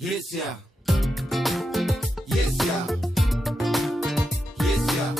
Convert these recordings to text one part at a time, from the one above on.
Yes, yeah. Yes, yeah. Yes, yeah.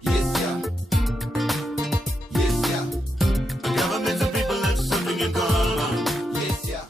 Yes, yeah. Yes, yeah. The governments and people have something in common. Yes, yeah.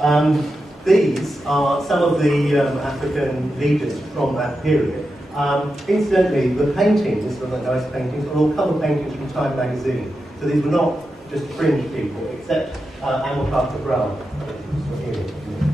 Um, these are some of the um, African leaders from that period. Um, incidentally, the paintings, the nice paintings, are all cover paintings from Time magazine. So these were not just fringe people, except uh, Amilcar Cabral.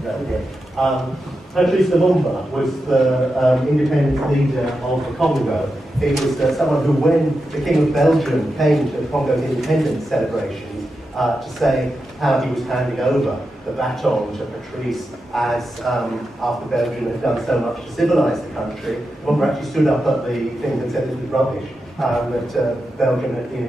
Um, Patrice Lumumba was the um, independence leader of the Congo. He was uh, someone who, when the King of Belgium came to the Congo's independence celebrations uh, to say how he was handing over the baton to Patrice as um, after Belgium had done so much to civilise the country, Lumumba actually stood up at the thing and said this was rubbish um, that uh, Belgium had been a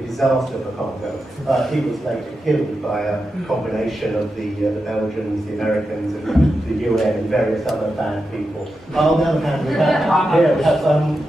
disaster for Congo. Uh, he was later killed by a combination of the, uh, the Belgians, the Americans, and the UN and various other bad people. On the other hand, we have, here we have um,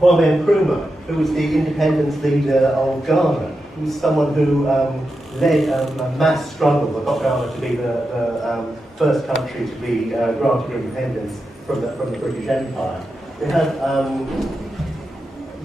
Kwame Nkrumah, who was the independence leader of Ghana. He was someone who um, led um, a mass struggle that got Ghana to be the, the um, first country to be uh, granted independence from the, from the British Empire. We have um,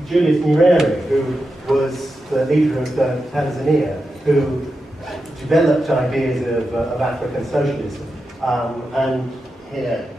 Julius Nyerere, who was the leader of uh, Tanzania, who developed ideas of, uh, of African socialism. Um, and here,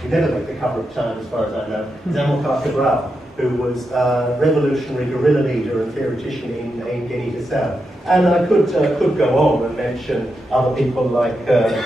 he never made the cover of Time, as far as I know, is Cabral, who was a revolutionary guerrilla leader and theoretician in, in Guinea-Bissau. And I could, uh, could go on and mention other people like uh,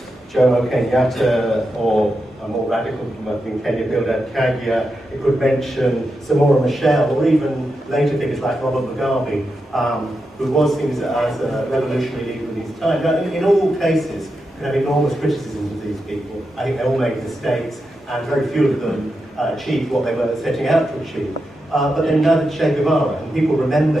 Jomo Kenyatta or a more radical diplomat in Kenya, Bildad Kaggia. It could mention Samora Machel or even later figures like Robert Mugabe, um, who was seen as a, a revolutionary leader in his time. Now, in, all cases, you can have enormous criticisms of these people. I think they all made mistakes, and very few of them uh, achieved what they were setting out to achieve. Uh, but then neither Che Guevara, and people remember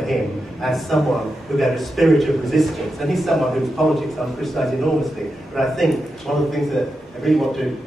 him as someone who had a spirit of resistance, and he's someone whose politics I'm criticised enormously. But I think one of the things that I really want to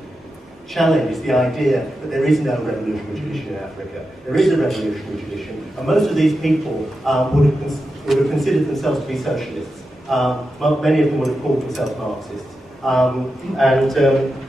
challenge the idea that there is no revolutionary tradition in Africa. There is a revolutionary tradition, and most of these people um, would, have would have considered themselves to be socialists. Um, many of them would have called themselves Marxists. Um, and um,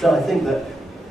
so I think that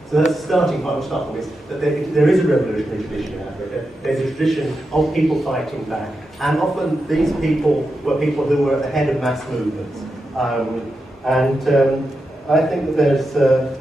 so that's the starting point of starting is that there, there is a revolutionary tradition in Africa. There's a tradition of people fighting back, and often these people were people who were at the head of mass movements. Um, and um, I think that there's uh,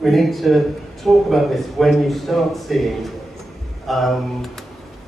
we need to talk about this when you start seeing um,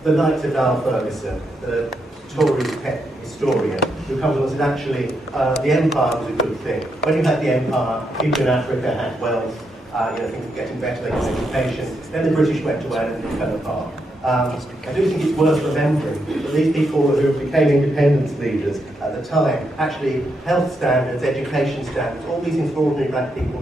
the likes of Niall Ferguson, the Tory pet historian, who comes along and says, actually, uh, the empire was a good thing. When you had the empire, people in Africa had wealth, uh, you know, things were getting better, they got education. Then the British went away and it fell apart. Um, I do think it's worth remembering that these people who became independence leaders at the time, actually health standards, education standards, all these things for ordinary black people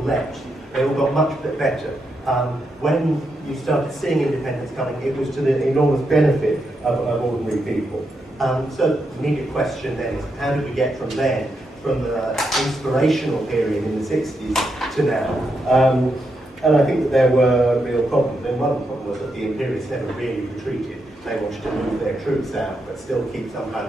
left. They all got much bit better. Um, when you started seeing independence coming, it was to the enormous benefit of, of ordinary people. Um, so the immediate question then is, how did we get from then, from the inspirational period in the 60s to now? Um, and I think that there were real problems. And one problem was that the imperialists never really retreated. They wanted to move their troops out, but still keep some kind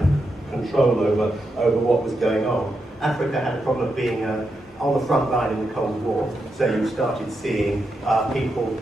of control over, over what was going on. Africa had a problem of being uh, on the front line in the Cold War, so you started seeing uh, people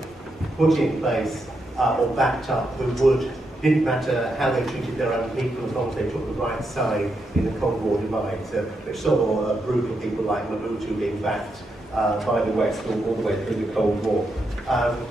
put in place uh, or backed up who would, didn't matter how they treated their own people as long as they took the right side in the Cold War divide. So which saw a group of people like Mobutu being backed uh, by the West all, all the way through the Cold War. Um,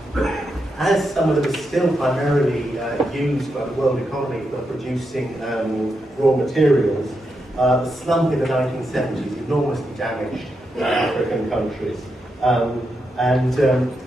as some of them are still primarily uh, used by the world economy for producing um, raw materials, uh, the slump in the 1970s enormously damaged African countries. Um, and um,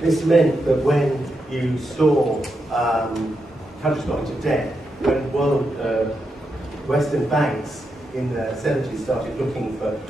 this meant that when you saw um, countries going into debt, when world uh, Western banks in the 70s started looking for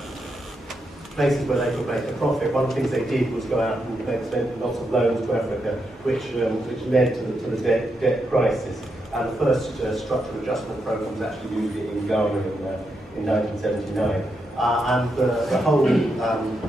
places where they could make a profit, one of the things they did was go out and they spent lots of loans to Africa, which, um, which led to the, to the debt, debt crisis. And the first uh, structural adjustment program was actually used in Ghana in, uh, in 1979. Uh, and the, the whole um,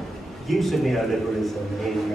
use of neoliberalism in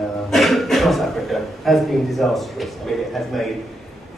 across Africa has been disastrous. I mean, it has made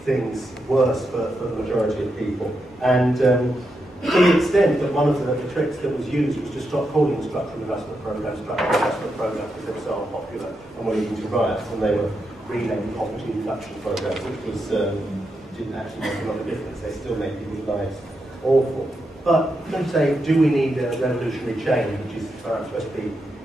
things worse for, for the majority of people. And um, to the extent that one of the, the, tricks that was used was to stop calling structural investment programs structural investment programs because they were so unpopular and were leading to riots, and they were renamed poverty reduction programs, which was um, didn't actually make a lot of difference. They still made people's lives awful. But let's say, do we need a revolutionary change, which is what I'm supposed to be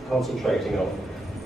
concentrating on?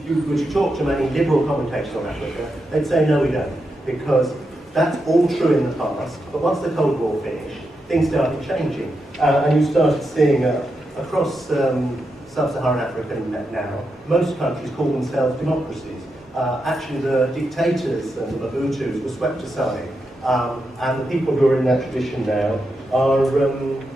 If you were to talk to many liberal commentators on Africa, they'd say no, we don't, because that's all true in the past. But once the Cold War finished, things started changing. Uh, and you started seeing uh, across um, sub-Saharan Africa now, most countries call themselves democracies. Uh, actually, the dictators and the Mobutus were swept aside, um, and the people who are in that tradition now are, um,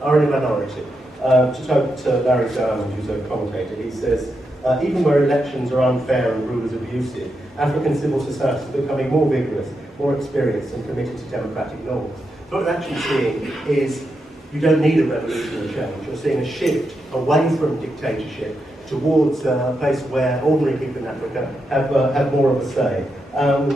are in a minority. Uh, to to Larry Diamond, who's a commentator, he says, uh, even where elections are unfair and rulers abusive, African civil society is becoming more vigorous, more experienced and committed to democratic norms what we're actually seeing is you don't need a revolutionary change. You're seeing a shift away from dictatorship towards a place where ordinary people in Africa have, uh, have more of a say. Um,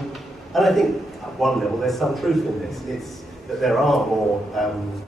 and I think at one level there's some truth in this. It's that there are more um,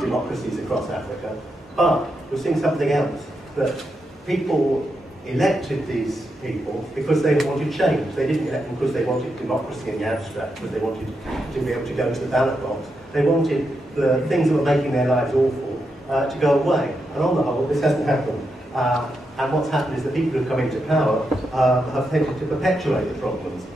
democracies across Africa, but we're seeing something else, that people elected these people because they wanted change. They didn't elect them because they wanted democracy in the abstract, because they wanted to be able to go to the ballot box. They wanted the things that were making their lives awful uh, to go away. And on the whole, this hasn't happened. Uh, and what's happened is the people who've come into power uh, have tended to perpetuate the problems.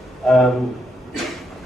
Um,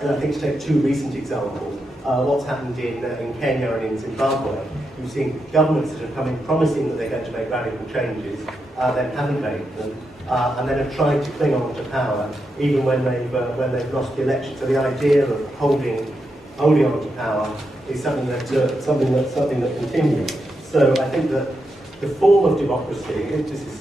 and I think to take two recent examples, uh, what's happened in, uh, in Kenya and in Zimbabwe, you've seen governments that have come in promising that they're going to make radical changes, uh, then haven't made them, uh, and then have tried to cling on to power even when they've, uh, when they've lost the election. So the idea of holding, holding on to power is something that, uh, something that, something that continues. So I think that the form of democracy, this is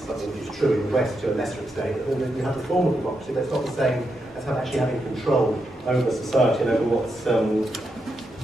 something which is true in the West to a lesser extent, you have the form of democracy, but it's not the same as actually having control over society and over what's, um,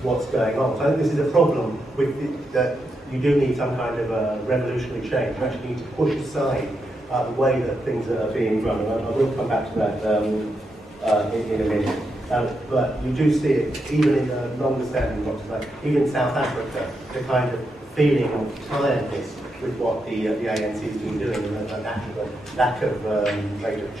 what's going on. So I think this is a problem with the, that you do need some kind of a revolutionary change. You actually need to push aside uh, the way that things are being run. And I, will come back to that um, uh, in, in, a minute. Um, but you do see it even in the longer standing boxes, like even South Africa, the kind of feeling of tiredness with what the, uh, the ANC has been doing and the natural lack of um, rate of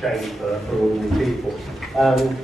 change for, for ordinary people. Um,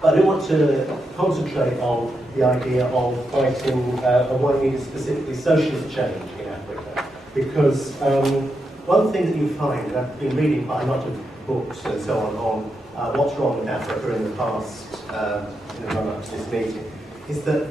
but I do want to concentrate on the idea of fighting uh, and is specifically socialist change in Africa. Because um, one thing that you find, and I've been reading quite a lot of books and so on, on uh, what's wrong with Africa in the past, um, in the run-up to this meeting, is that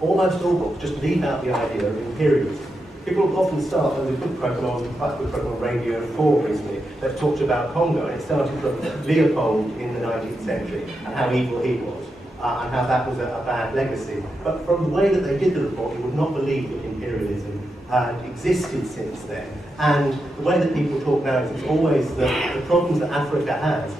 almost all books just leave out the idea of imperialism. People often start, and a good program on, good program on Radio 4 recently, that talked about Congo, and it started from Leopold in the 19th century, and how evil he was, uh, and how that was a, a bad legacy. But from the way that they did the report, you would not believe that imperialism had existed since then. And the way that people talk now is it's always that the problems that Africa has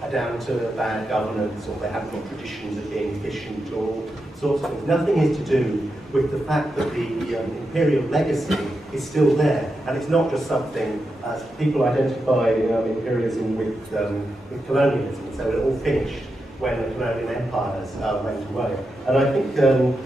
are down to bad governance or they have no traditions of being efficient or sorts of things. Nothing is to do with the fact that the um, imperial legacy is still there. And it's not just something, as people identify um, imperialism with, um, with colonialism, so it all finished when the colonial empires uh, went away. And I think um,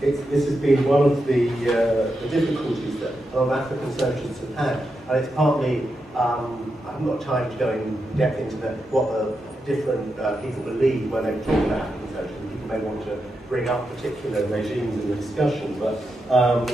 this has been one of the, uh, the difficulties that a lot of African socialists have had. And it's partly, um, I haven't got time to go in depth into the, what the different uh, people believe when they talk about African socialism. People may want to bring up particular regimes in the discussion, but um,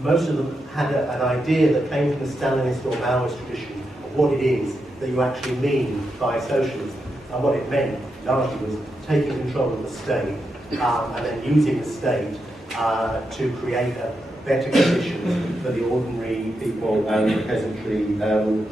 most of them had a, an idea that came from the Stalinist or Maoist tradition of what it is that you actually mean by socialism. And what it meant largely was taking control of the state um, and then using the state uh, to create a better conditions for the ordinary people and the peasantry um,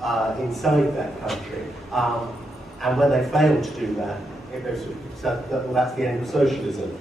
uh, inside that country. Um, and when they failed to do that, it so that, well, that's the end of socialism.